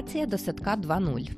Адаптація до садка 2.0.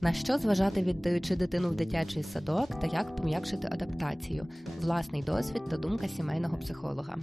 На що зважати, віддаючи дитину в дитячий садок та як пом'якшити адаптацію, власний досвід та думка сімейного психолога.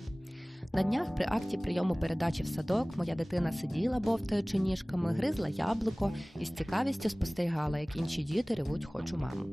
На днях при акті прийому передачі в садок моя дитина сиділа, бовтаючи ніжками, гризла яблуко і з цікавістю спостерігала, як інші діти ревуть хочу маму.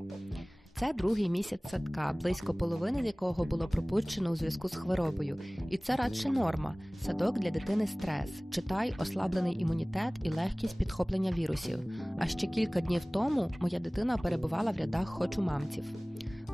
Це другий місяць садка, близько половини з якого було пропущено у зв'язку з хворобою. І це радше норма. Садок для дитини стрес, читай ослаблений імунітет і легкість підхоплення вірусів. А ще кілька днів тому моя дитина перебувала в рядах хочу мамців.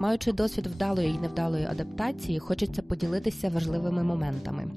Маючи досвід вдалої і невдалої адаптації, хочеться поділитися важливими моментами.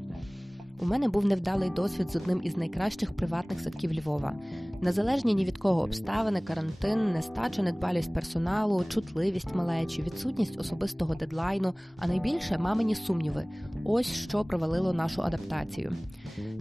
У мене був невдалий досвід з одним із найкращих приватних садків Львова. Незалежні ні від кого обставини, карантин, нестача, недбалість персоналу, чутливість малечі, відсутність особистого дедлайну, а найбільше мамині сумніви. Ось що провалило нашу адаптацію.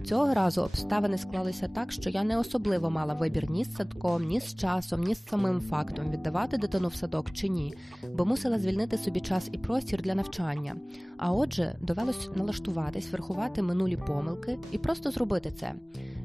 Цього разу обставини склалися так, що я не особливо мала вибір ні з садком, ні з часом, ні з самим фактом віддавати дитину в садок чи ні, бо мусила звільнити собі час і простір для навчання. А отже, довелось налаштуватись, врахувати минулі помилки і просто зробити це.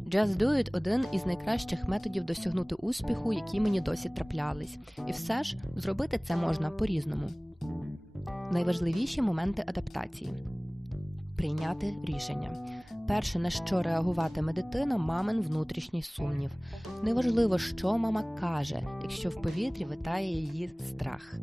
Just Do It – один із найкращих методів досягнути успіху, які мені досі траплялись. І все ж зробити це можна по-різному. Найважливіші моменти адаптації прийняти рішення. Перше, на що реагуватиме дитина, мамин внутрішній сумнів. Неважливо, що мама каже, якщо в повітрі витає її страх.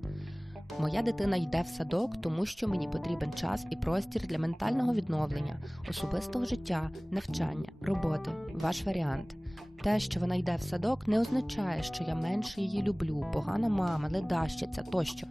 Моя дитина йде в садок, тому що мені потрібен час і простір для ментального відновлення, особистого життя, навчання, роботи. Ваш варіант. Те, що вона йде в садок, не означає, що я менше її люблю, погана мама, ледащиця тощо.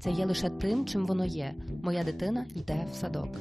Це є лише тим, чим воно є. Моя дитина йде в садок.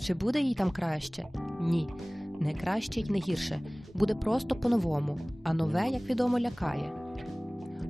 Чи буде їй там краще? Ні. Не краще й не гірше. Буде просто по-новому, а нове, як відомо, лякає.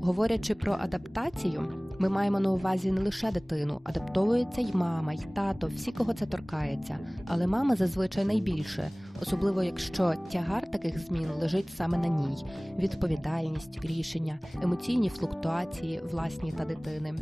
Говорячи про адаптацію, ми маємо на увазі не лише дитину, адаптовується й мама, й тато, всі, кого це торкається. Але мама зазвичай найбільше, особливо якщо тягар таких змін лежить саме на ній: відповідальність, рішення, емоційні флуктуації, власні та дитини.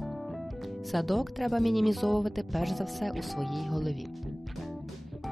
Садок треба мінімізовувати перш за все у своїй голові.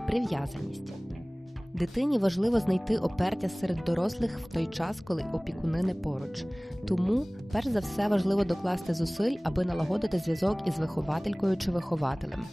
Прив'язаність. Дитині важливо знайти опертя серед дорослих в той час, коли опікуни не поруч. Тому, перш за все, важливо докласти зусиль, аби налагодити зв'язок із вихователькою чи вихователем.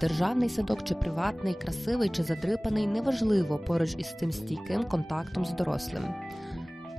Державний садок чи приватний, красивий чи задрипаний неважливо поруч із цим стійким контактом з дорослим.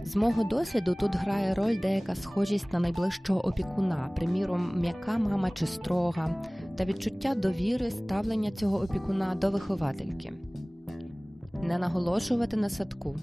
З мого досвіду тут грає роль деяка схожість на найближчого опікуна, приміром, м'яка мама чи строга, та відчуття довіри ставлення цього опікуна до виховательки не наголошувати на садку.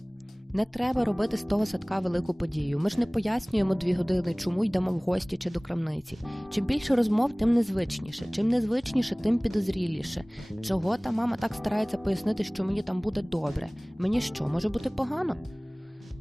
Не треба робити з того садка велику подію. Ми ж не пояснюємо дві години, чому йдемо в гості чи до крамниці. Чим більше розмов, тим незвичніше. Чим незвичніше, тим підозріліше. Чого та мама так старається пояснити, що мені там буде добре? Мені що, може бути погано?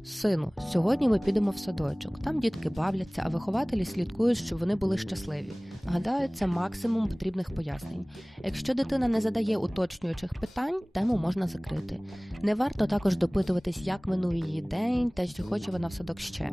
Сину, сьогодні ми підемо в садочок. Там дітки бавляться, а вихователі слідкують, щоб вони були щасливі. Гадаю, це максимум потрібних пояснень. Якщо дитина не задає уточнюючих питань, тему можна закрити. Не варто також допитуватись, як минув її день та чи хоче вона в садок ще.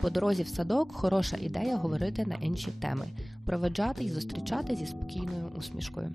По дорозі в садок хороша ідея говорити на інші теми, проведжати і зустрічати зі спокійною усмішкою.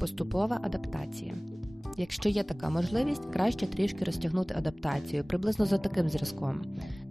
Поступова адаптація. Якщо є така можливість, краще трішки розтягнути адаптацію, приблизно за таким зразком.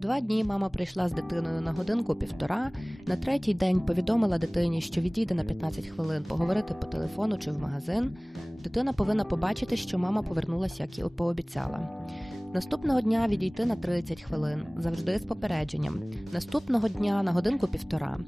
Два дні мама прийшла з дитиною на годинку півтора. На третій день повідомила дитині, що відійде на 15 хвилин поговорити по телефону чи в магазин. Дитина повинна побачити, що мама повернулася, як і пообіцяла. Наступного дня відійти на 30 хвилин, завжди з попередженням. Наступного дня на годинку півтора.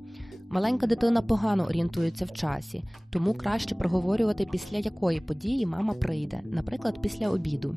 Маленька дитина погано орієнтується в часі, тому краще проговорювати, після якої події мама прийде, наприклад, після обіду.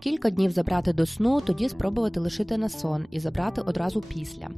Кілька днів забрати до сну, тоді спробувати лишити на сон і забрати одразу після,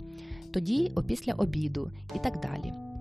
тоді опісля обіду і так далі.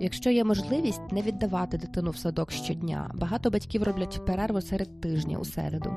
Якщо є можливість не віддавати дитину в садок щодня, багато батьків роблять перерву серед тижня у середу.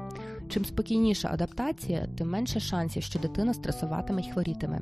Чим спокійніша адаптація, тим менше шансів, що дитина стресуватиме й хворітиме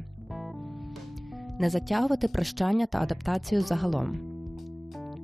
не затягувати прощання та адаптацію загалом.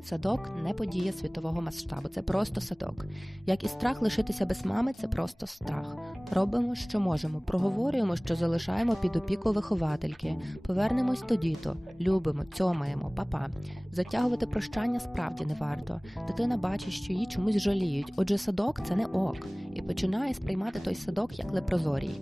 Садок не подія світового масштабу, це просто садок. Як і страх лишитися без мами, це просто страх. Робимо, що можемо, проговорюємо, що залишаємо під опіку виховательки, повернемось тоді то, любимо, цьомаємо, папа. Затягувати прощання справді не варто. Дитина бачить, що її чомусь жаліють. Отже, садок це не ок, і починає сприймати той садок як лепрозорій.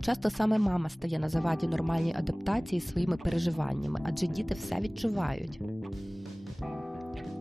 часто саме мама стає на заваді нормальній адаптації своїми переживаннями, адже діти все відчувають.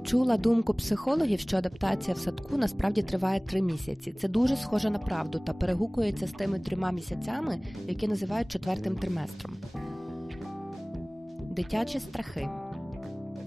Чула думку психологів, що адаптація в садку насправді триває три місяці. Це дуже схоже на правду та перегукується з тими трьома місяцями, які називають четвертим триместром. Дитячі страхи.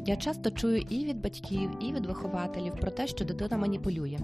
Я часто чую і від батьків, і від вихователів про те, що дитина маніпулює.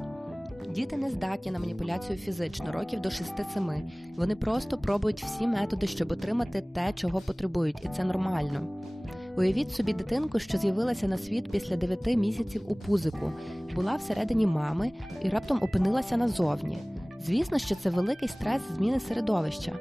Діти не здатні на маніпуляцію фізично, років до 6-7. Вони просто пробують всі методи, щоб отримати те, чого потребують, і це нормально. Уявіть собі дитинку, що з'явилася на світ після 9 місяців у пузику, була всередині мами і раптом опинилася назовні. Звісно, що це великий стрес зміни середовища.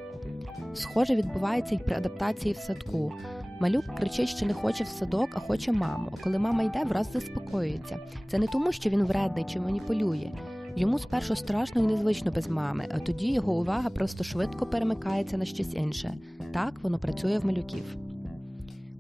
Схоже, відбувається і при адаптації в садку. Малюк кричить, що не хоче в садок, а хоче маму. Коли мама йде, враз заспокоюється. Це не тому, що він вредний чи маніпулює. Йому спершу страшно і незвично без мами, а тоді його увага просто швидко перемикається на щось інше. Так воно працює в малюків.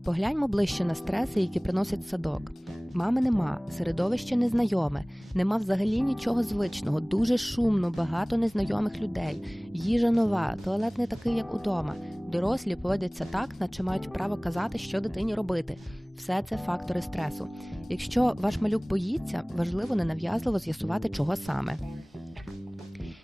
Погляньмо ближче на стреси, які приносять садок. Мами нема, середовище незнайоме, нема взагалі нічого звичного, дуже шумно, багато незнайомих людей, їжа нова, туалет не такий, як удома. Дорослі поводяться так, наче мають право казати, що дитині робити. Все це фактори стресу. Якщо ваш малюк боїться, важливо ненав'язливо з'ясувати, чого саме.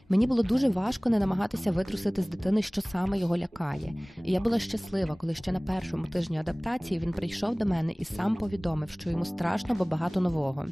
Мені було дуже важко не намагатися витрусити з дитини, що саме його лякає. І я була щаслива, коли ще на першому тижні адаптації він прийшов до мене і сам повідомив, що йому страшно, бо багато нового.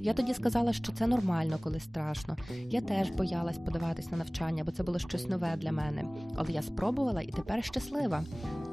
Я тоді сказала, що це нормально, коли страшно. Я теж боялась подаватись на навчання, бо це було щось нове для мене. Але я спробувала і тепер щаслива.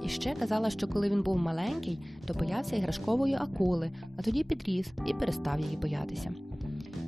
І ще казала, що коли він був маленький, то боявся іграшкової акули, а тоді підріс і перестав її боятися.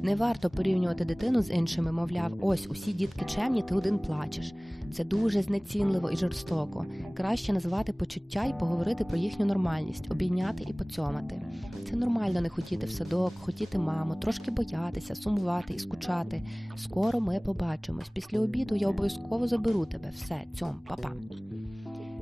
Не варто порівнювати дитину з іншими, мовляв, ось усі дітки чемні, ти один плачеш. Це дуже знецінливо і жорстоко. Краще назвати почуття і поговорити про їхню нормальність, обійняти і поцьомати. Це нормально не хотіти в садок, хотіти маму, трошки боятися, сумувати і скучати. Скоро ми побачимось. Після обіду я обов'язково заберу тебе. Все, цьом, папа.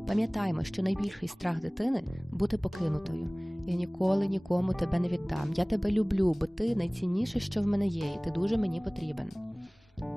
Пам'ятаймо, що найбільший страх дитини бути покинутою. Я ніколи нікому тебе не віддам. Я тебе люблю, бо ти найцінніше, що в мене є, і ти дуже мені потрібен.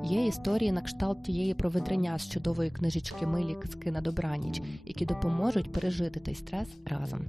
Є історії на кшталт тієї проведрення з чудової книжечки Милі казки на добраніч, які допоможуть пережити той стрес разом.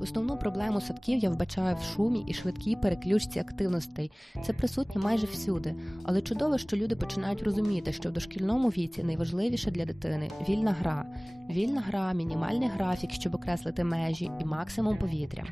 Основну проблему садків я вбачаю в шумі і швидкій переключці активностей. Це присутнє майже всюди, але чудово, що люди починають розуміти, що в дошкільному віці найважливіше для дитини вільна гра, вільна гра, мінімальний графік, щоб окреслити межі, і максимум повітря.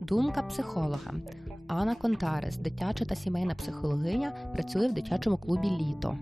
Думка психолога. Анна Контарес, дитяча та сімейна психологиня, працює в дитячому клубі Літо.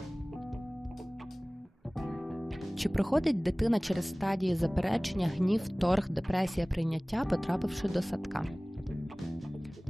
Чи проходить дитина через стадії заперечення, гнів, торг, депресія, прийняття, потрапивши до садка?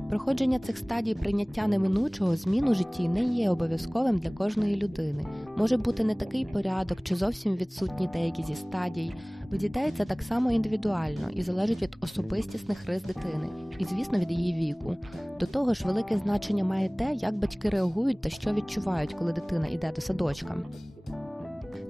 Проходження цих стадій прийняття неминучого змін у житті не є обов'язковим для кожної людини. Може бути не такий порядок чи зовсім відсутні деякі зі стадій. У дітей це так само індивідуально і залежить від особистісних рис дитини, і, звісно, від її віку. До того ж, велике значення має те, як батьки реагують та що відчувають, коли дитина йде до садочка.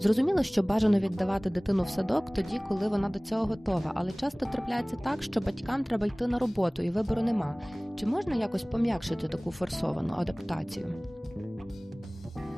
Зрозуміло, що бажано віддавати дитину в садок тоді, коли вона до цього готова, але часто трапляється так, що батькам треба йти на роботу і вибору нема. Чи можна якось пом'якшити таку форсовану адаптацію?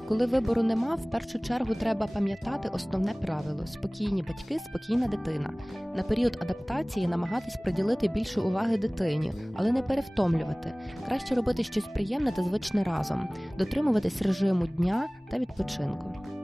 Коли вибору нема, в першу чергу треба пам'ятати основне правило спокійні батьки, спокійна дитина. На період адаптації намагатись приділити більше уваги дитині, але не перевтомлювати. Краще робити щось приємне та звичне разом, дотримуватись режиму дня та відпочинку.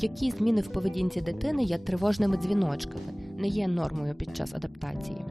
Які зміни в поведінці дитини є тривожними дзвіночками, не є нормою під час адаптації.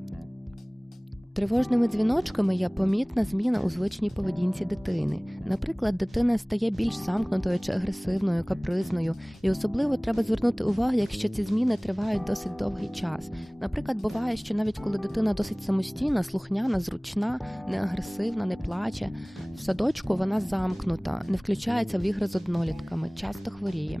Тривожними дзвіночками є помітна зміна у звичній поведінці дитини. Наприклад, дитина стає більш замкнутою чи агресивною, капризною, і особливо треба звернути увагу, якщо ці зміни тривають досить довгий час. Наприклад, буває, що навіть коли дитина досить самостійна, слухняна, зручна, не агресивна, не плаче, в садочку вона замкнута, не включається в ігри з однолітками, часто хворіє.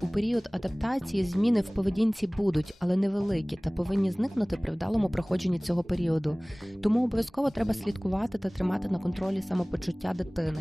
У період адаптації зміни в поведінці будуть, але невеликі, та повинні зникнути при вдалому проходженні цього періоду. Тому обов'язково треба слідкувати та тримати на контролі самопочуття дитини.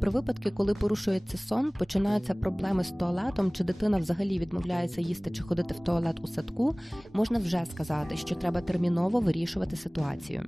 Про випадки, коли порушується сон, починаються проблеми з туалетом, чи дитина взагалі відмовляється їсти чи ходити в туалет у садку, можна вже сказати, що треба терміново вирішувати ситуацію.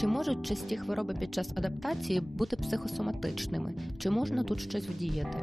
Чи можуть часті хвороби під час адаптації бути психосоматичними? Чи можна тут щось вдіяти?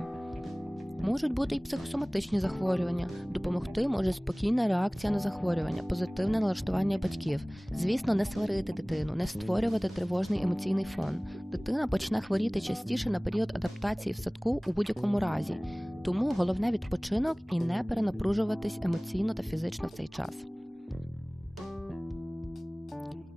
Можуть бути і психосоматичні захворювання. Допомогти може спокійна реакція на захворювання, позитивне налаштування батьків. Звісно, не сварити дитину, не створювати тривожний емоційний фон. Дитина почне хворіти частіше на період адаптації в садку у будь-якому разі. Тому головне відпочинок і не перенапружуватись емоційно та фізично в цей час.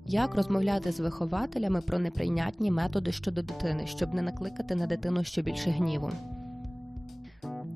Як розмовляти з вихователями про неприйнятні методи щодо дитини, щоб не накликати на дитину ще більше гніву?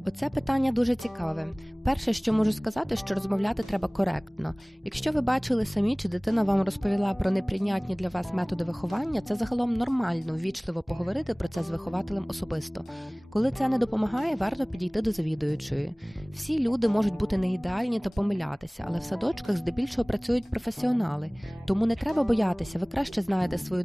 Оце питання дуже цікаве. Перше, що можу сказати, що розмовляти треба коректно. Якщо ви бачили самі, чи дитина вам розповіла про неприйнятні для вас методи виховання, це загалом нормально, ввічливо поговорити про це з вихователем особисто. Коли це не допомагає, варто підійти до завідуючої. Всі люди можуть бути не ідеальні та помилятися, але в садочках здебільшого працюють професіонали, тому не треба боятися, ви краще знаєте свою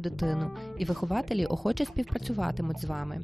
дитину, і вихователі охоче співпрацюватимуть з вами.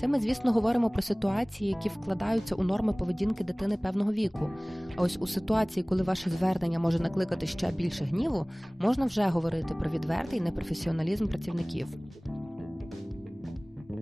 Це ми, звісно, говоримо про ситуації, які вкладаються у норми поведінки дитини певного віку. А ось у ситуації, коли ваше звернення може накликати ще більше гніву, можна вже говорити про відвертий непрофесіоналізм працівників.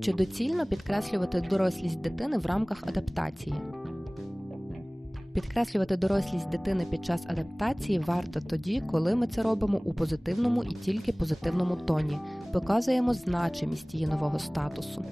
Чи доцільно підкреслювати дорослість дитини в рамках адаптації? Підкреслювати дорослість дитини під час адаптації варто тоді, коли ми це робимо у позитивному і тільки позитивному тоні, показуємо значимість її нового статусу.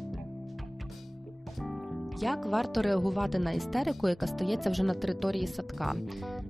Як варто реагувати на істерику, яка стається вже на території садка?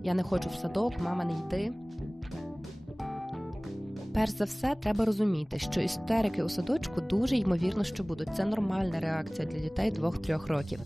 Я не хочу в садок, мама не йди. Перш за все, треба розуміти, що істерики у садочку дуже ймовірно, що будуть. Це нормальна реакція для дітей 2-3 років.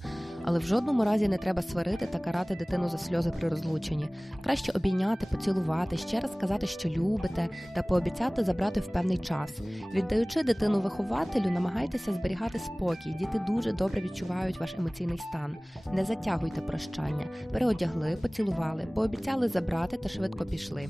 Але в жодному разі не треба сварити та карати дитину за сльози при розлученні. Краще обійняти, поцілувати, ще раз сказати, що любите, та пообіцяти забрати в певний час. Віддаючи дитину вихователю, намагайтеся зберігати спокій. Діти дуже добре відчувають ваш емоційний стан. Не затягуйте прощання, переодягли, поцілували, пообіцяли забрати та швидко пішли.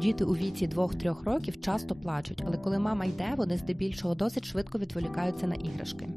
Діти у віці 2-3 років часто плачуть, але коли мама йде, вони здебільшого досить швидко відволікаються на іграшки.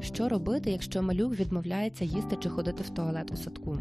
Що робити, якщо малюк відмовляється їсти чи ходити в туалет у садку?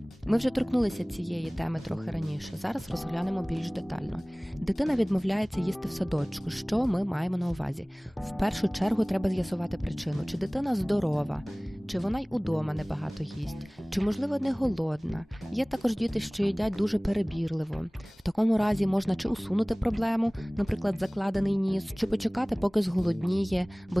Ми вже торкнулися цієї теми трохи раніше. Зараз розглянемо більш детально. Дитина відмовляється їсти в садочку. Що ми маємо на увазі? В першу чергу треба з'ясувати причину, чи дитина здорова, чи вона й удома небагато їсть, чи, можливо, не голодна. Є також діти, що їдять дуже перебірливо. В такому разі можна чи усунути проблему, наприклад, закладений ніс, чи почекати, поки зголодніє, бо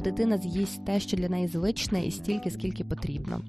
дитина з'їсть те, що для неї звичне, і стільки, скільки потрібно.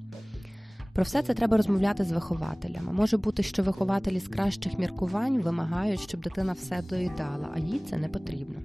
Про все це треба розмовляти з вихователями. Може бути, що вихователі з кращих міркувань вимагають, щоб дитина все доїдала, а їй це не потрібно.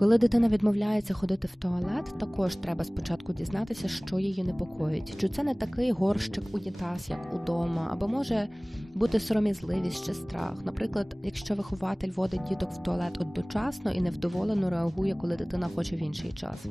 Коли дитина відмовляється ходити в туалет, також треба спочатку дізнатися, що її непокоїть. Чи це не такий горщик унітаз, як удома, або може бути сором'язливість чи страх. Наприклад, якщо вихователь водить діток в туалет одночасно і невдоволено реагує, коли дитина хоче в інший час.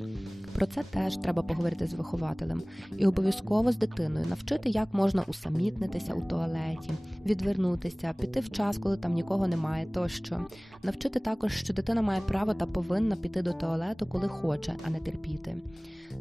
Про це теж треба поговорити з вихователем і обов'язково з дитиною навчити, як можна усамітнитися у туалеті, відвернутися, піти в час, коли там нікого немає, тощо навчити також, що дитина має право та повинна піти до туалету, коли хоче, а не терпіти.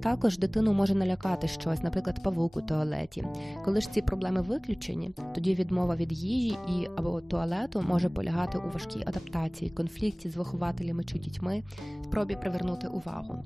Також дитину може налякати щось, наприклад, павук у туалеті. Коли ж ці проблеми виключені, тоді відмова від їжі і або туалету може полягати у важкій адаптації, конфлікті з вихователями чи дітьми, спробі привернути увагу.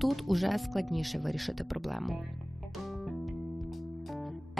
Тут уже складніше вирішити проблему.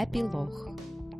Епілог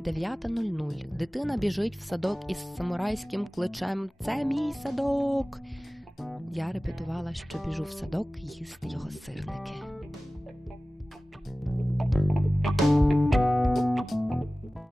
9.00. Дитина біжить в садок із самурайським кличем Це мій садок. Я репетувала, що біжу в садок їсти його сирники.